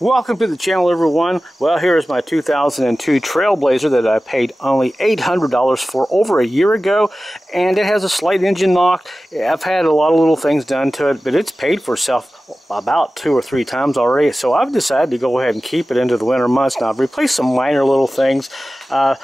Welcome to the channel everyone. Well here is my 2002 Trailblazer that I paid only $800 for over a year ago and it has a slight engine knock. I've had a lot of little things done to it but it's paid for itself about two or three times already so I've decided to go ahead and keep it into the winter months. Now I've replaced some minor little things. Uh,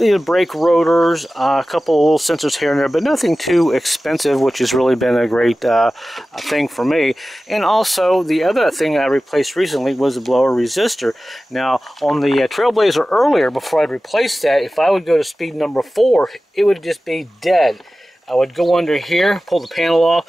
you brake rotors, uh, a couple little sensors here and there, but nothing too expensive, which has really been a great uh, thing for me. And also, the other thing I replaced recently was the blower resistor. Now, on the uh, Trailblazer earlier, before I replaced that, if I would go to speed number four, it would just be dead. I would go under here, pull the panel off,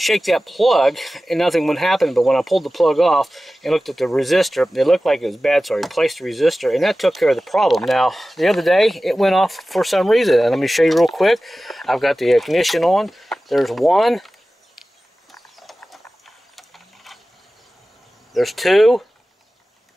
shake that plug and nothing would happen. But when I pulled the plug off and looked at the resistor, it looked like it was bad, so I replaced the resistor and that took care of the problem. Now, the other day, it went off for some reason. And let me show you real quick. I've got the ignition on. There's one. There's two.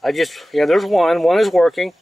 I just, yeah, there's one. One is working.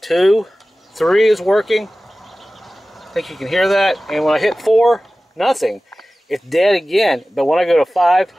Two. Three is working. I think you can hear that. And when I hit four, nothing. It's dead again. But when I go to five,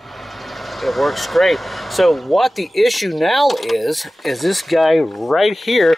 it works great. So what the issue now is, is this guy right here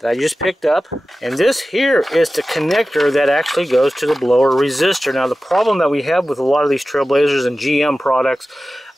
that I just picked up. And this here is the connector that actually goes to the blower resistor. Now the problem that we have with a lot of these Trailblazers and GM products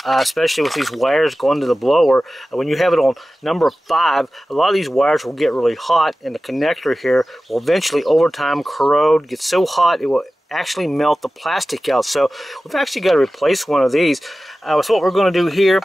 uh, especially with these wires going to the blower. Uh, when you have it on number five, a lot of these wires will get really hot and the connector here will eventually over time corrode, get so hot it will actually melt the plastic out. So we've actually got to replace one of these. Uh, so what we're going to do here,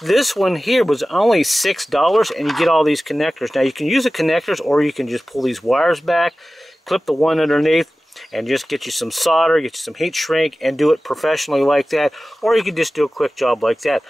this one here was only $6 and you get all these connectors. Now you can use the connectors or you can just pull these wires back, clip the one underneath, and just get you some solder, get you some heat shrink, and do it professionally like that. Or you can just do a quick job like that.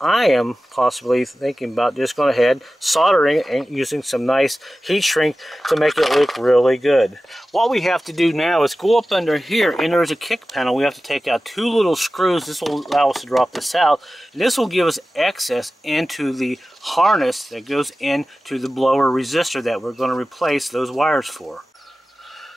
I am possibly thinking about just going ahead, soldering and using some nice heat shrink to make it look really good. What we have to do now is go up under here and there's a kick panel. We have to take out two little screws. This will allow us to drop this out. And this will give us access into the harness that goes into the blower resistor that we're going to replace those wires for.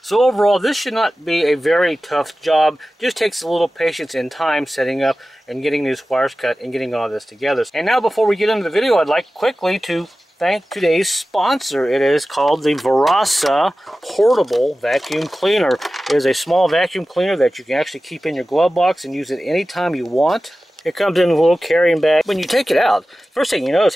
So overall, this should not be a very tough job. Just takes a little patience and time setting up and getting these wires cut and getting all this together. And now before we get into the video, I'd like quickly to thank today's sponsor. It is called the Verasa Portable Vacuum Cleaner. It is a small vacuum cleaner that you can actually keep in your glove box and use it anytime you want. It comes in a little carrying bag. When you take it out, first thing you notice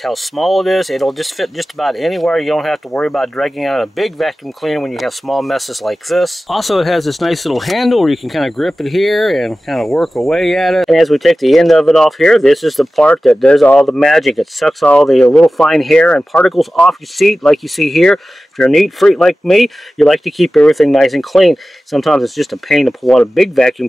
how small it is. It'll just fit just about anywhere. You don't have to worry about dragging out a big vacuum cleaner when you have small messes like this. Also, it has this nice little handle where you can kind of grip it here and kind of work away at it. And as we take the end of it off here, this is the part that does all the magic. It sucks all the little fine hair and particles off your seat like you see here. If you're a neat freak like me, you like to keep everything nice and clean. Sometimes it's just a pain to pull out a big vacuum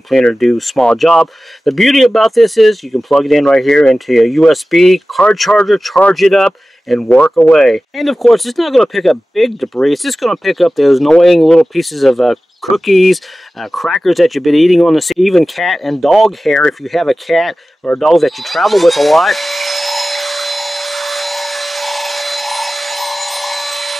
cleaner to do a small job. The beauty about this is you can plug it in right here into a USB card charger, charge it up, and work away. And of course, it's not going to pick up big debris. It's just going to pick up those annoying little pieces of uh, cookies, uh, crackers that you've been eating on the sea, even cat and dog hair if you have a cat or a dog that you travel with a lot.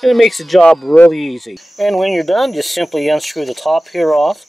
And it makes the job really easy. And when you're done, just simply unscrew the top here off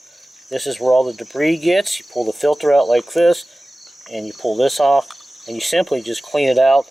this is where all the debris gets. You pull the filter out like this, and you pull this off, and you simply just clean it out.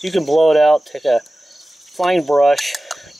You can blow it out, take a fine brush,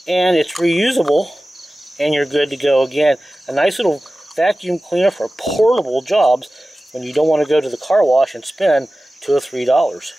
and it's reusable, and you're good to go again. A nice little vacuum cleaner for portable jobs when you don't want to go to the car wash and spend two or three dollars.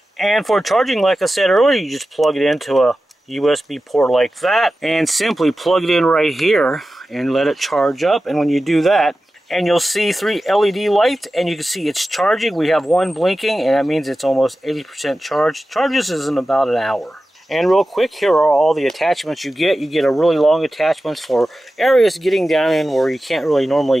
And for charging, like I said earlier, you just plug it into a USB port like that and simply plug it in right here and let it charge up. And when you do that, and you'll see three LED lights and you can see it's charging. We have one blinking and that means it's almost 80% charged. Charges is in about an hour. And real quick, here are all the attachments you get. You get a really long attachments for areas getting down in where you can't really normally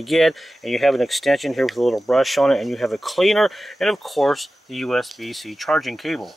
get. And you have an extension here with a little brush on it. And you have a cleaner. And of course, the USB-C charging cable.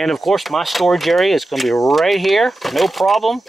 And of course, my storage area is going to be right here, no problem.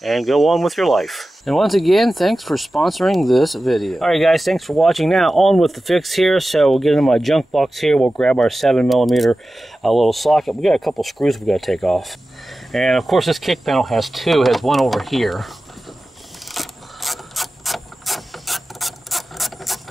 And go on with your life. And once again, thanks for sponsoring this video. All right, guys, thanks for watching. Now, on with the fix here. So we'll get into my junk box here. We'll grab our 7 millimeter uh, little socket. We got a couple screws we got to take off. And, of course, this kick panel has two. It has one over here.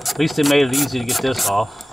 At least they made it easy to get this off.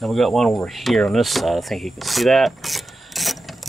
And we got one over here on this side. I think you can see that.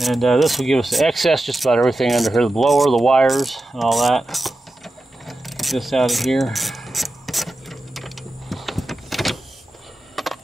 And uh, this will give us the excess, just about everything under here. The blower, the wires, and all that. Get this out of here.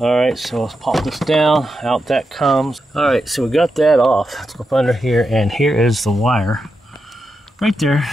Alright, so let's pop this down. Out that comes. Alright, so we got that off. Let's go up under here, and here is the wire. Right there.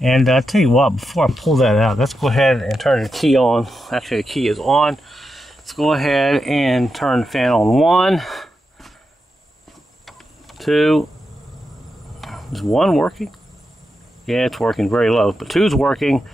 And I uh, tell you what, before I pull that out, let's go ahead and turn the key on. Actually, the key is on. Let's go ahead and turn the fan on one, two. Is one working? Yeah, it's working very low, but two's working.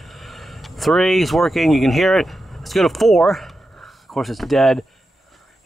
Three's working, you can hear it. Let's go to four. Of course, it's dead.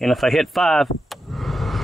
And if I hit five,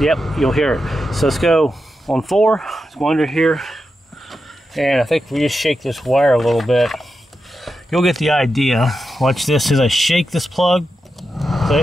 yep, you'll hear it. So let's go on four. Let's go under here. And I think we just shake this wire a little bit. You'll get the idea. Watch this as I shake this plug. See?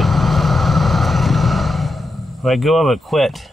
Let go of it, quit.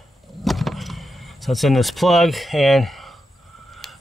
So it's in this plug and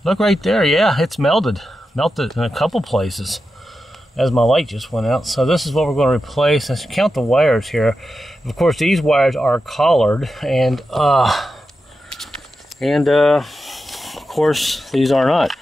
look right there. Yeah, it's melted. Melted in a couple places as my light just went out. So this is what we're going to replace. Let's count the wires here. Of course, these wires are collared and uh, and uh, of course, these are not.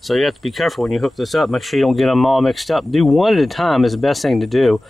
So you have to be careful when you hook this up. Make sure you don't get them all mixed up. Do one at a time is the best thing to do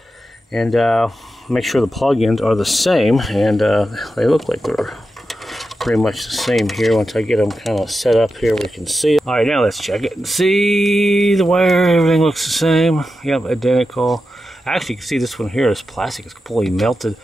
and uh, make sure the plugins are the same and uh, they look like they're pretty much the same here. Once I get them kind of set up here we can see. It. all right now let's check it. And see the wire everything looks the same. Yep identical. Actually you can see this one here is plastic. It's completely melted.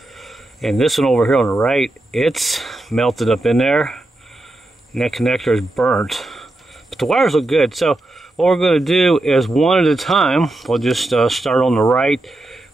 And this one over here on the right it's melted up in there. And that connector is burnt. But the wires look good. So what we're going to do is one at a time. We'll just uh, start on the right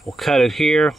We'll cut it here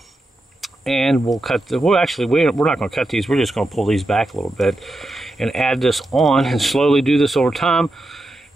and we'll cut the, well actually we're not going to cut these, we're just going to pull these back a little bit and add this on and slowly do this over time.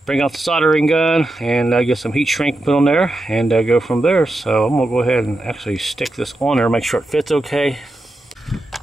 Bring out the soldering gun and uh, get some heat shrink put on there and uh, go from there. So I'm to go ahead and actually stick this on there, make sure it fits okay.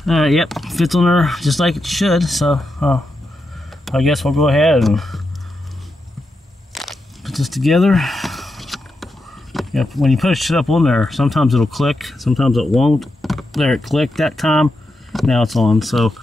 Alright, yep, fits on there just like it should. So uh, I guess we'll go ahead and put this together. Yep, when you push it up on there, sometimes it'll click, sometimes it won't. There, it clicked that time. Now it's on. So,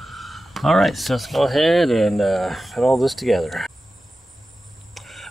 all right, so let's go ahead and uh, put all this together.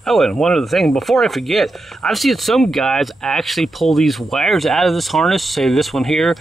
Oh, and one other thing, before I forget, I've seen some guys actually pull these wires out of this harness, say this one here,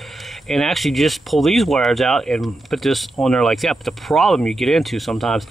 and actually just pull these wires out and put this on there like that. But the problem you get into sometimes,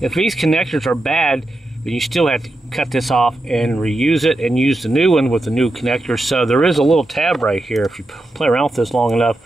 if these connectors are bad, then you still have to cut this off and reuse it and use the new one with the new connector. So there is a little tab right here. If you play around with this long enough,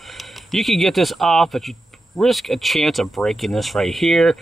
you can get this off, but you risk a chance of breaking this right here.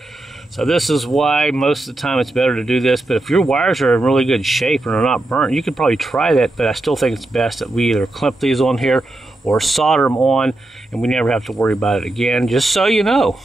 So this is why most of the time it's better to do this. But if your wires are in really good shape and are not burnt, you could probably try that. But I still think it's best that we either clamp these on here or solder them on and we never have to worry about it again, just so you know.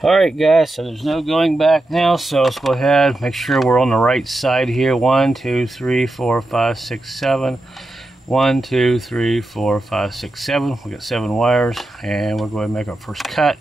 All right, guys, so there's no going back now, so let's go ahead, make sure we're on the right side here. One, two, three, four, five, six, seven. One, two, three, four, five, six, seven. We got seven wires, and we're going to make our first cut.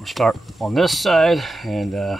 We'll start on this side, and uh,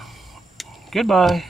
goodbye.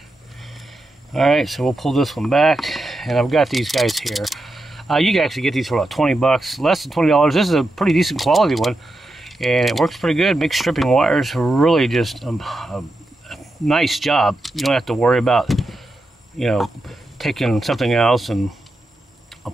All right, so we'll pull this one back, and I've got these guys here. Uh, you can actually get these for about 20 bucks, less than $20. This is a pretty decent quality one and it works pretty good. Mixed stripping wires really just um, a nice job. You don't have to worry about, you know, taking something else and a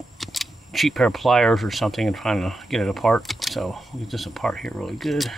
cheap pair of pliers or something and trying to get it apart. So we'll get this apart here really good.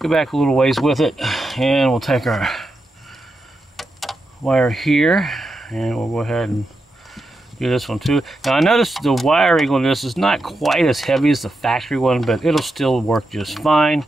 Go back a little ways with it and we'll take our wire here and we'll go ahead and do this one too. Now I noticed the wiring on this is not quite as heavy as the factory one, but it'll still work just fine.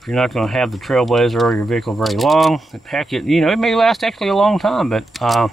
If you're not going to have the Trailblazer or your vehicle very long, heck, it, you know, it may last actually a long time, but uh,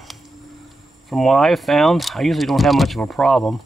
from what I've found, I usually don't have much of a problem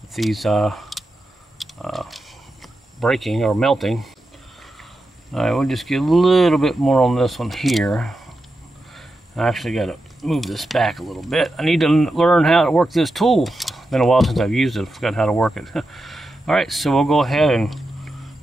with these uh, uh, breaking or melting. All right, we'll just get a little bit more on this one here. I actually got a move this back a little bit. I need to learn how to work this tool. been a while since I've used it. I forgot how to work it. All right, so we'll go ahead and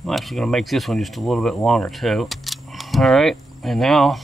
I'm actually going to make this one just a little bit longer too. All right, and now,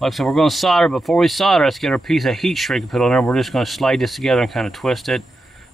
like I said, we're going to solder. Before we solder, let's get our piece of heat shrink and put on there. We're just going to slide this together and kind of twist it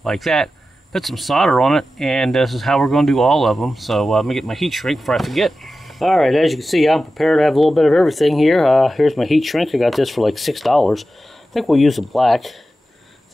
like that. Put some solder on it, and this is how we're going to do all of them. So uh, let me get my heat shrink before I forget. All right, as you can see, I'm prepared to have a little bit of everything here. Uh, here's my heat shrink. I got this for like $6. I think we'll use the black.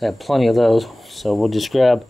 I have plenty of those. So we'll just grab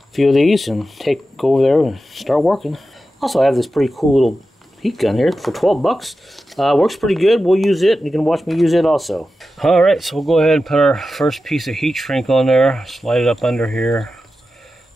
a few of these and take go over there and start working. Also, I have this pretty cool little heat gun here for 12 bucks. Uh, works pretty good. We'll use it. You can watch me use it also. All right, so we'll go ahead and put our first piece of heat shrink on there. Slide it up under here.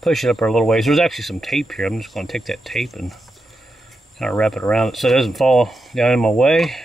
Push it up our little ways. There's actually some tape here. I'm just going to take that tape and kind of wrap it around it so it doesn't fall down in my way.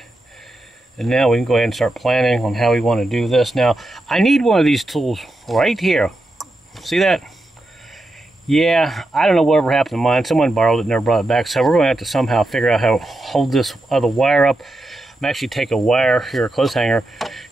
And now we can go ahead and start planning on how we want to do this. Now, I need one of these tools right here. See that? Yeah, I don't know whatever happened to mine. Someone borrowed it and never brought it back. So we're going to have to somehow figure out how to hold this other wire up. I'm actually take a wire here, a clothes hanger,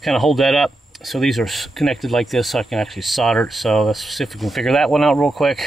kind of hold that up. So these are connected like this so I can actually solder it. So let's see if we can figure that one out real quick.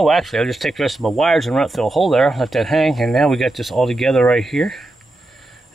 Oh, actually, I'll just take the rest of my wires and run it through a hole there, let that hang, and now we got this all together right here.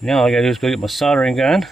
Now all I gotta do is go get my soldering gun,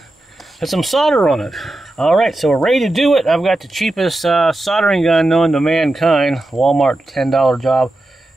put some solder on it. All right, so we're ready to do it. I've got the cheapest uh, soldering gun known to mankind, Walmart $10 job,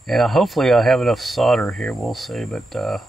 and uh, hopefully I'll have enough solder here, we'll see, but uh,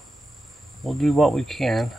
we'll do what we can,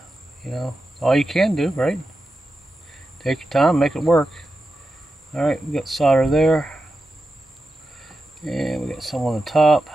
you know, all you can do, right? Take your time, make it work. All right, we got solder there. And we got some on the top.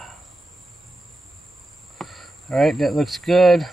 Alright, that looks good.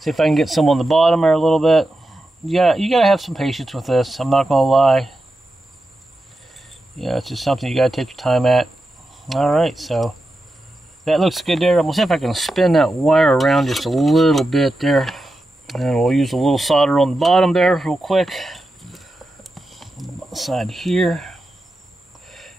See if I can get some on the bottom there a little bit. Yeah, you gotta have some patience with this. I'm not gonna lie. Yeah, it's just something you gotta take your time at. Alright, so that looks good there. I'm gonna see if I can spin that wire around just a little bit there. And we'll use a little solder on the bottom there real quick. Side here.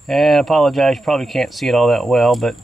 And I apologize, you probably can't see it all that well, but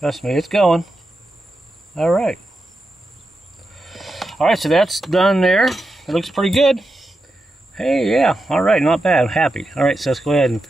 trust me, it's going. All right. All right, so that's done there. It looks pretty good. Hey, yeah, all right, not bad. I'm happy. All right, so let's go ahead and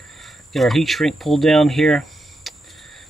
get our heat shrink pulled down here.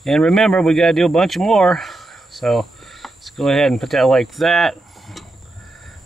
And remember, we got to do a bunch more. So let's go ahead and put that like that.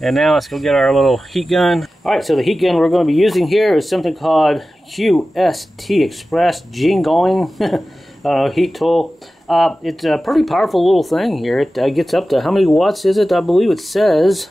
And now let's go get our little heat gun. All right, so the heat gun we're going to be using here is something called QST Express Jingling uh, heat tool. Uh, it's a pretty powerful little thing here. It uh, gets up to, how many watts is it? I believe it says,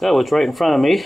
oh, it's right in front of me,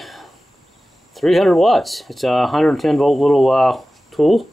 300 watts. It's a 110 volt little uh, tool.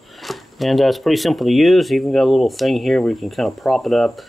And uh, it's pretty simple to use. Even got a little thing here where you can kind of prop it up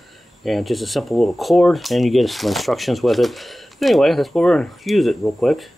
and just a simple little cord and you get some instructions with it. Anyway, let's go over and use it real quick.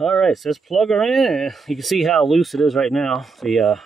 All right, so let's plug her in. You can see how loose it is right now. The uh,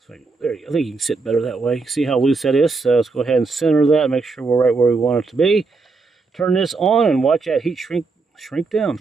so there, I think you can sit better that way. You can see how loose that is. So let's go ahead and center that. And Make sure we're right where we want it to be. Turn this on and watch that heat shrink shrink down.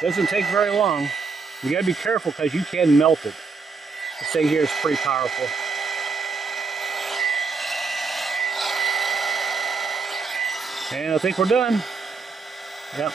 Doesn't take very long. You gotta be careful because you can melt it. This thing here is pretty powerful. And I think we're done. Yep.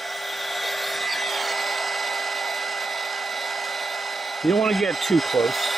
You don't want to get too close.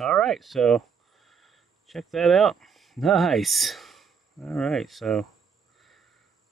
All right, so check that out. Nice. All right, so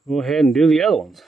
go ahead and do the other ones.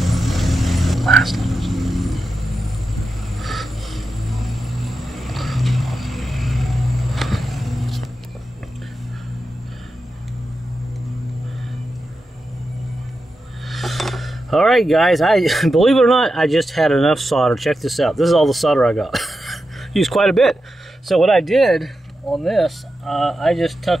All right, guys, I believe it or not, I just had enough solder. Check this out. This is all the solder I got. Used quite a bit. So what I did on this, uh, I just took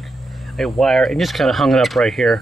a wire and just kind of hung it up right here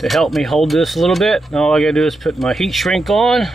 to help me hold this a little bit. Now all I gotta do is put my heat shrink on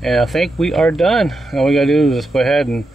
and I think we are done. All we gotta do is go ahead and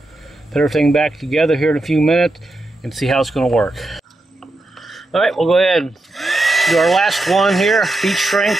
put everything back together here in a few minutes and see how it's gonna work. All right, we'll go ahead and do our last one here, heat shrink.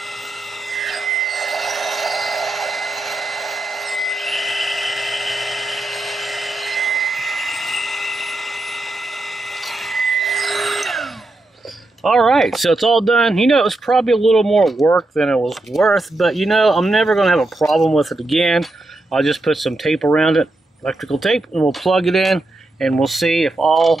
All right, so it's all done. You know, it was probably a little more work than it was worth, but you know, I'm never going to have a problem with it again. I'll just put some tape around it, electrical tape, and we'll plug it in, and we'll see if all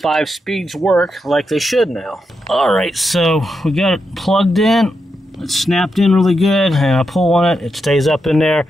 five speeds work like they should now. All right, so we got it plugged in. It's snapped in really good, and I pull on it, it stays up in there.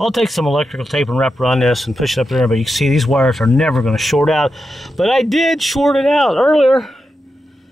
I'll take some electrical tape and wrap around this and push it up there, but you can see these wires are never going to short out. But I did short it out earlier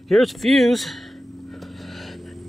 here's a fuse.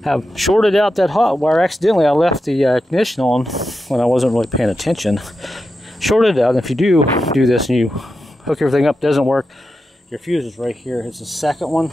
Have shorted out that hot wire. Accidentally, I left the uh, ignition on when I wasn't really paying attention. Shorted out. And if you do do this and you hook everything up, doesn't work, your fuse is right here. It's the second one.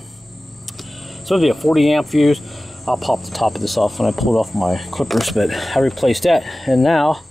So it'll be a 40 amp fuse. I'll pop the top of this off when I pull it off my clippers, but I replaced that. And now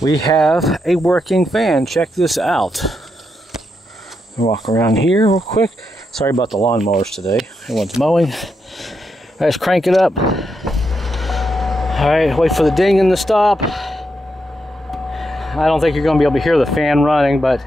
we have a working fan. Check this out. Walk around here real quick. Sorry about the lawnmowers today. Everyone's mowing. Let's crank it up. All right, wait for the dinging the stop. I don't think you're going to be able to hear the fan running, but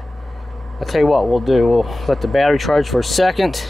I'll tell you what we'll do. We'll let the battery charge for a second.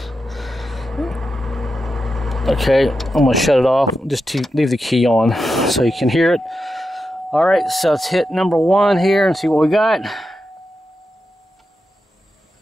Okay, I'm to shut it off. Just leave the key on so you can hear it. All right, so let's hit number one here and see what we got.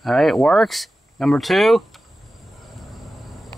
All right, it works. Number two,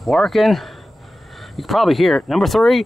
working. You can probably hear it. Number three,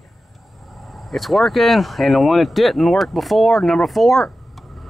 it's working. And the one that didn't work before, number four,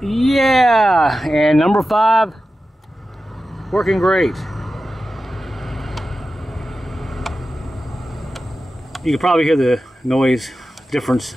yeah. And number five, working great. You can probably hear the noise difference.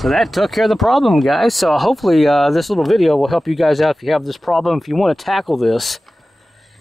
So that took care of the problem, guys. So hopefully uh, this little video will help you guys out if you have this problem. If you want to tackle this,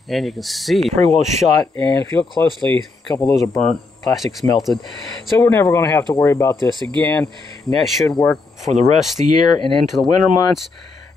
and you can see pretty well shot and if you look closely a couple of those are burnt plastic's melted. So we're never going to have to worry about this again. And that should work for the rest of the year and into the winter months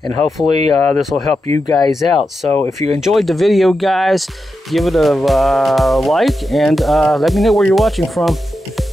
and hopefully uh, this will help you guys out. So if you enjoyed the video guys give it a uh, like and uh, let me know where you're watching from.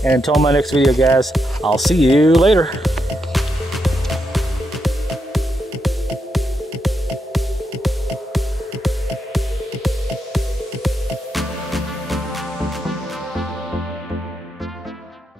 And until my next video guys I'll see you later